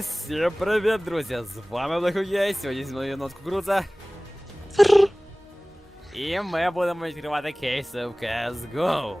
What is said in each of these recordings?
Всім привіт, друзі! З вами Легуєй, сьогодні зі мною нот кукурудза. І ми будемо відкривати кейси в CSGO.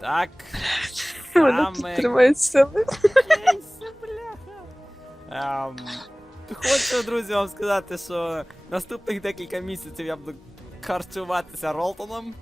Так, Вона кейси, бляха. Ем, хочу, друзі, вам сказати, що наступних декілька місяців я буду харчуватися Ролтоном.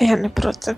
Я не проти.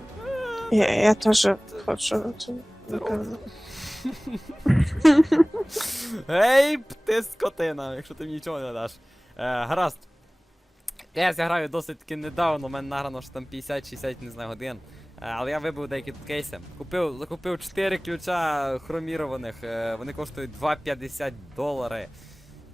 Я, я теж хочу. Напевно. Ей, ти скотина, якщо ти мені нічого не даш. Е, гаразд. Я зіграю досить таки недавно, у мене награно що там 50-60, не знаю, годин. Е, але я вибив деякі кейси. Купив, закупив 4 ключа хромірованих, е, вони коштують 2,50 долари.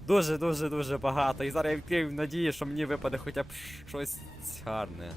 Дуже, дуже, багато. І зараз я відкрив надії, що мені випаде хоча б щось гарне.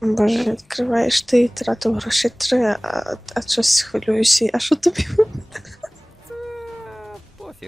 Боже, відкриваєш ти і тратив гроші три, а, а щось хвилююся. А що тобі? Це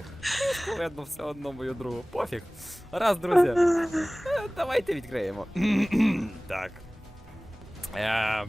пофіг. Видно все одно мою другу. Пофіг. Раз, друзі. Е, Давайте відкриємо. так. Е,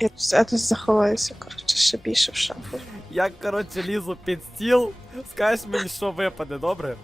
Я тут, я тут заховаюся, коротше, ще більше в шафу. я, коротше, лізу під стіл. Скажеш мені, що випаде, добре?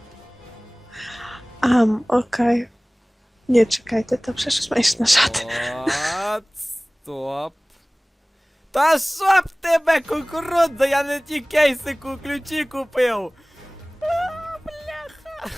Ам, окей. Ні, чекайте, там ще щось маєш нажати. От, стоп. Та що б тебе, кукурудза, я не ті кейси ку- ключі купив. А, бляха.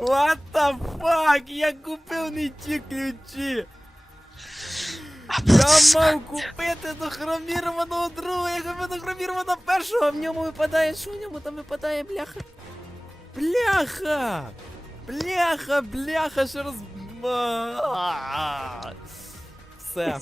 What the fuck? Я купив не ті ключі. Я мав купити до хромірованого другого, я купив до хромірованого першого, а в ньому випадає, що в ньому там випадає, бляха? Бляха! Бляха, бляха, ще раз. Все,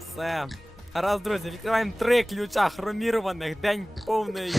все. Гаразд, друзі, відкриваємо три ключа хромірованих, день повний.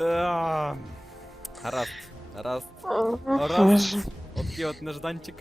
А. Гаразд. О, Раз. Боже. От нежданчик.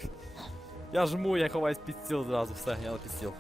Я жму, я ховаюсь під стіл зразу, все, я під стіл.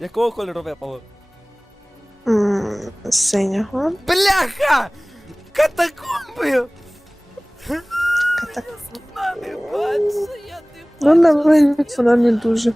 Якого кольору випало? Синього. Бляха! Катакомби! Катак. На не бачу, я не Ну, на вигляд вона не дуже.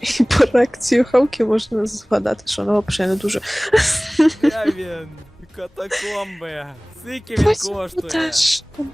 І по реакції Хавки можна згадати, що вона взагалі не дуже. Я він. Катакомби. Скільки він коштує?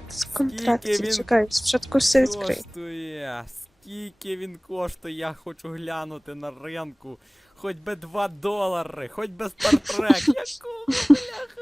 з контракті. він Чекай, спочатку все відкрий. Коштує. Скільки він коштує? Я хочу глянути на ринку. Хоч би 2 долари, хоч би стартрек. Якого бляха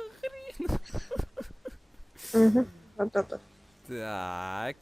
Угу. Так.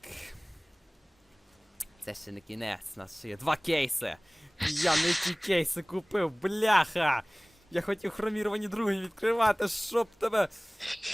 Це ще не кінець, у нас ще є два кейси. Я не ті кейси купив, бляха! Я хотів хроміровані другі відкривати, щоб тебе.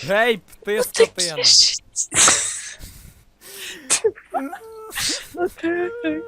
Гей, ти скотина! Бляха!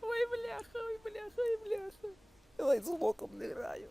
Ой, бляха, ой, бляха, ой, бляха. Давай з локом не граю.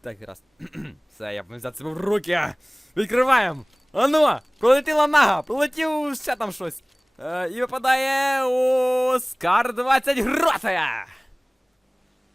Так, раз. Все, я повинен взяти себе в руки. Відкриваємо! Ану! Пролетіла нага! Пролетів ще там щось. Е, і випадає у Скар 20 грота!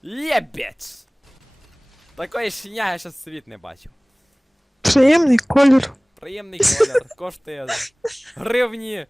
Є біч! Такої шняги я ще світ не бачив. Приємний колір. Приємний колір, коштує гривні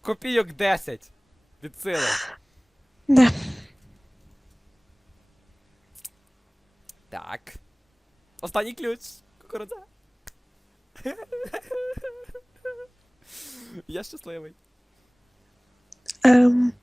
копійок 10 від сили. Да. Так. Останній ключ. Кукурудза. Я щасливий. Ем,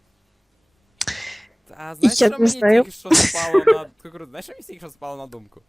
А знаєш, Я що не мені знаю. тільки що спало на кукурудзу? Знаєш, що мені тільки що спало на думку?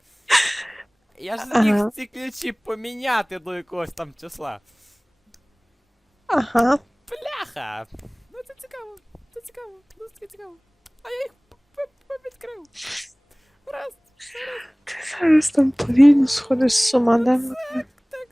Я ж зміг Ага. ці ключі поміняти до якогось там числа. ага. Бляха! Ну це цікаво, це цікаво, ну це цікаво. А я їх п- п- п- відкрив. Раз, Ти зараз там повільно сходиш з ума, да? так, так,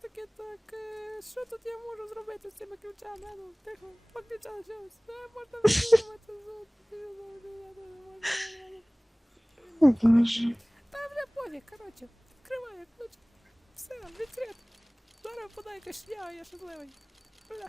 таке так. Е, Що тут я можу зробити з цими ключами? А Ну, тихо, по ключам щось. Е, Можна відкривати О, Боже. Та вже пофіг, коротше, відкриваю ключ. Все, відкрит. Зараз подай якась шня, я щасливий. Бля.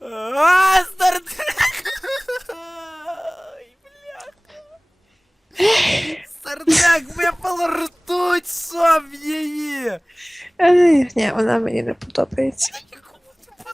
А, стартрек! Ай, бляха. Стартрек випало ртуть, в її! Ні, вона мені не подобається.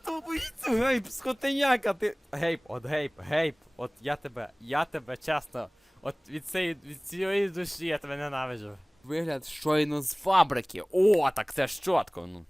Того гейп, скотиняка, ти. Гейп, от гейп, гейп, от я тебе, я тебе чесно, от від цієї, від цієї душі я тебе ненавиджу. Вигляд щойно з фабрики. О, так це ж чітко. Ну,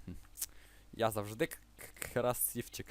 я завжди красивчик.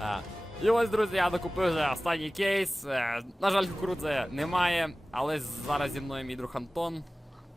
А, і ось, друзі, я докупив вже останній кейс. Е, на жаль, кукурудзи немає, але зараз зі мною мій друг Антон.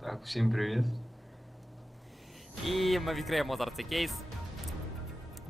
Так, всім привіт. І ми відкриємо зараз цей кейс.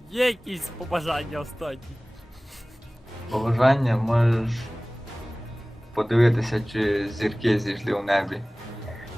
Є якісь побажання останні. Побажання можеш подивитися, чи зірки зійшли у небі.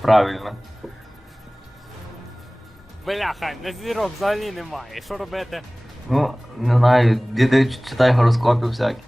Правильно. Бляха, на зірок взагалі немає. Що робити? Ну, не знаю, діди читай гороскопи всякі.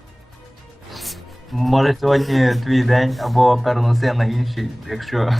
Може сьогодні твій день або переноси на інший, якщо.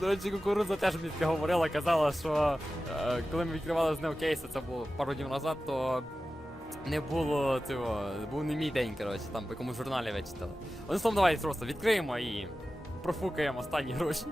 До речі, кукурудза теж мені таке говорила, казала, що е, коли ми відкривали з ним кейси, це було пару днів назад, то не було цього, був не мій день, коротше, там по якомусь журналі вичитали. Одним словом, давайте просто відкриємо і профукаємо останні гроші.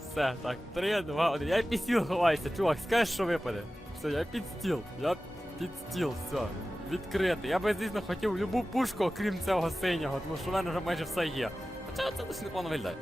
Все, так, 3, 2, 1. Я під стіл ховаюся, чувак, скажеш, що випаде. Все, я під стіл, я під стіл, все. Відкрити. Я би, звісно, хотів любу пушку, окрім цього синього, тому що в мене вже майже все є. Хоча це досить непогано виглядає.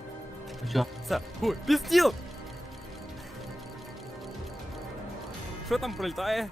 Що? Все, хуй, під стіл! Що там пролітає?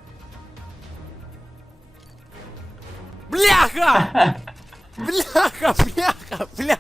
Бляха! Бляха, бляха, бляха!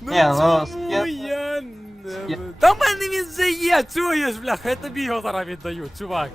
Ну, Ні, ну, чому скет- я не... скет- Та в мене він вже є, чуєш, бляха, я тобі його зараз віддаю, чувак.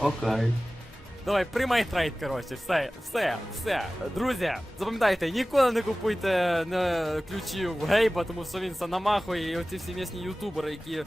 Окей. Давай, приймай трейд, коротше, все, все, все. Друзі, запам'ятайте, ніколи не купуйте не, ключі в гейба, тому що він все намахує, і оці всі місні ютубери, які е,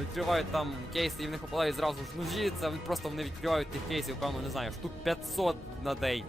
відкривають там кейси і в них попадають зразу ж ножі, це просто вони відкривають тих кейсів, певно, не знаю, штук 500 на день.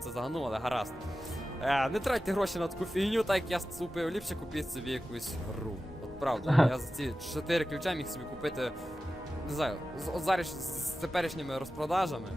Це загануло, але гаразд. Е, не тратьте гроші на таку фігню, так як я ступив, ліпше купіть собі якусь гру. От правда, я за ці 4 ключа міг собі купити, не знаю, з, от зараз з теперішніми розпродажами.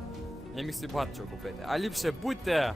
Я міг собі багато чого купити. А ліпше будьте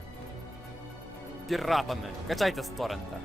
піратами. Качайте з торрента.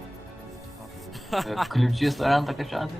Е, Ключі з торрента качати?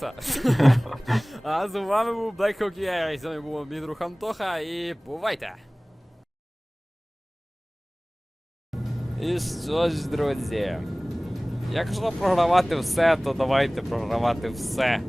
А з вами був Black Hawk AI, з вами був мій друг Антоха і бувайте! І що ж, друзі? Якщо програвати все, то давайте програвати все.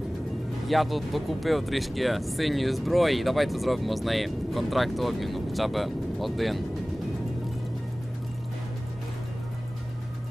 Я тут докупив трішки синьої зброї, і давайте зробимо з неї контракт обміну, хоча б один.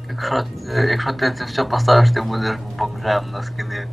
Якщо, якщо ти це все поставиш, ти будеш бомжем на скини.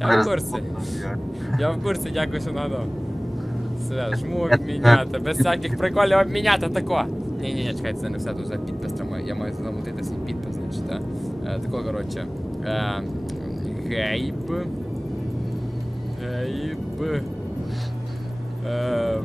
Я в курсі. Я в курсі, дякую, що надав. Все, жму обміняти. Без всяких приколів обміняти тако. Ні, ні, ні, чекайте, це не все, тут вже підпис треба. Я маю замутити свій підпис, значить, так. Е, тако, коротше. Е, гейб. Гейб. Е,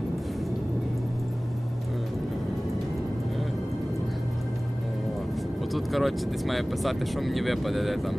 О, Отут, коротше, десь має писати, що мені випаде, де там.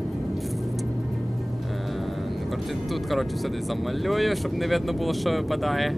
Ну, тут, коротше, все десь замалюю, щоб не видно було, що випадає.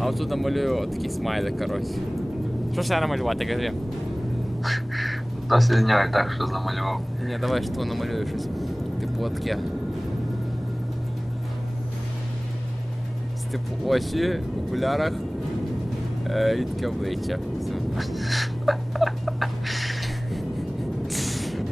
А отут намалюю отакий смайлик, коротше. Що ще намалювати, кажи? Досі з нього і так, що замалював. Ні, давай що намалюю щось. Типу таке. З типу очі в окулярах. Е, і таке обличчя. Все.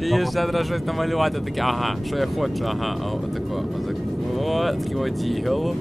І ще треба щось намалювати таке, ага, що я хочу, ага, отако, отако, такий от.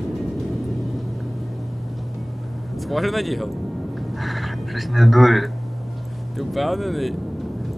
Схоже на дігл. Щось не дуже. Ти впевнений?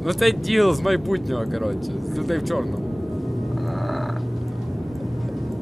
Ну це діл з майбутнього, коротше, з людей в чорному.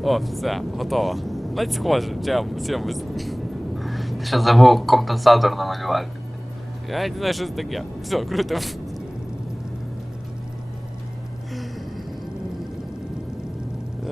О, все, готово. Навіть схоже, чим, чимось. Ти ще забув компенсатор намалювати. Я навіть не знаю, що це таке. Все, круто.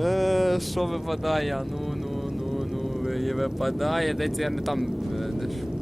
Е, Що випадає? Ну, ну, ну, ну, і випадає, де це я не там.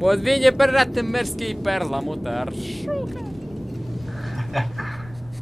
Подвійні берети мирський перламутер. Шука,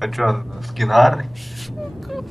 А чого, скін гарний? шука.